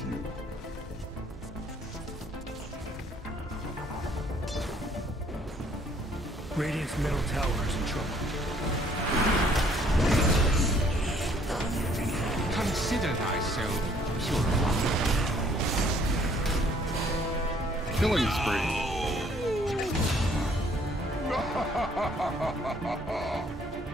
you. Radiant's middle tower is in trouble. Consider thyself purified. Killing spree.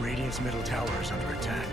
Radiant's middle tower is under attack.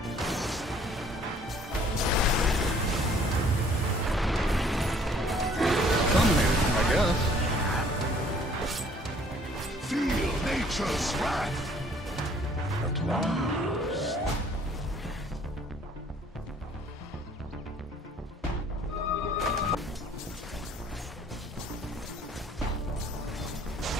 Wrath. At last.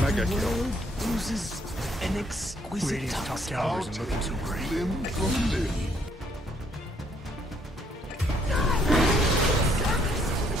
Mega kill. Oozes an exquisite Radiant's top toxin. tower isn't looking so great. Limb from limb.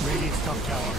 Radiant's top tower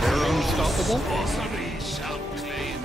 They're unstoppable. Sorcery shall claim.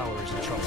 tower is in trouble.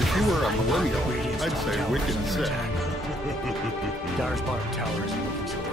If you were a millennial, I'd say wicked is sick. Dire's bottom tower isn't looking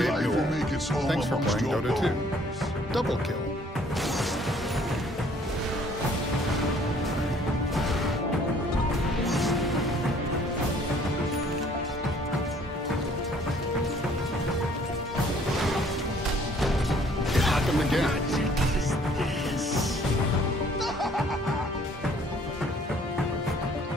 Thanks for playing Dota 2. Double kill.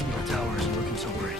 Isn't looking so great.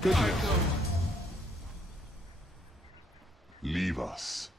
Goodness. Leave us.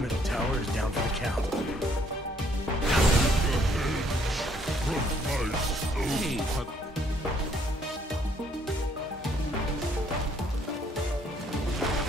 Middle tower is down for the count. Hey, but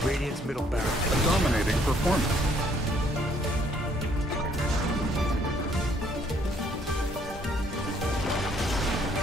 Radiant's middle barracks. A dominating performance.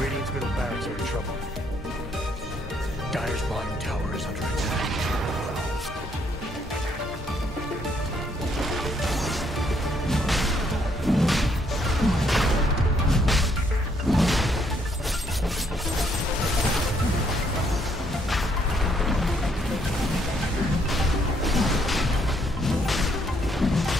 Radiant's middle barracks are in trouble. Dire's bottom tower is under attack.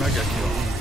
Mega kill.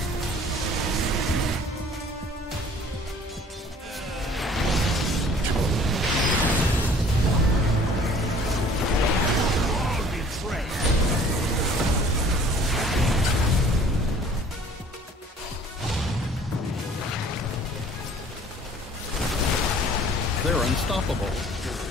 They're unstoppable.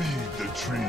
Feed the trees.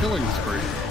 Killing spree.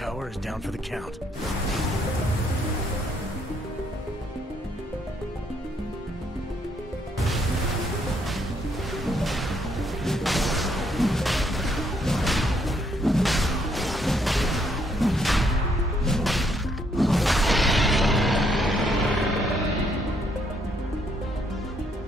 tower is down for the count.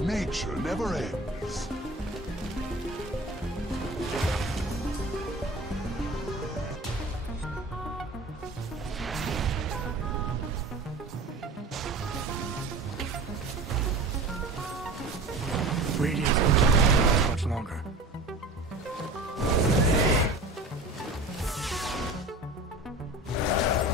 Nature never ends.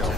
kill.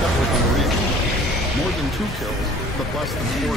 That was unreal. Two kills, but less than four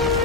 kills.